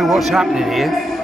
know what's happening here.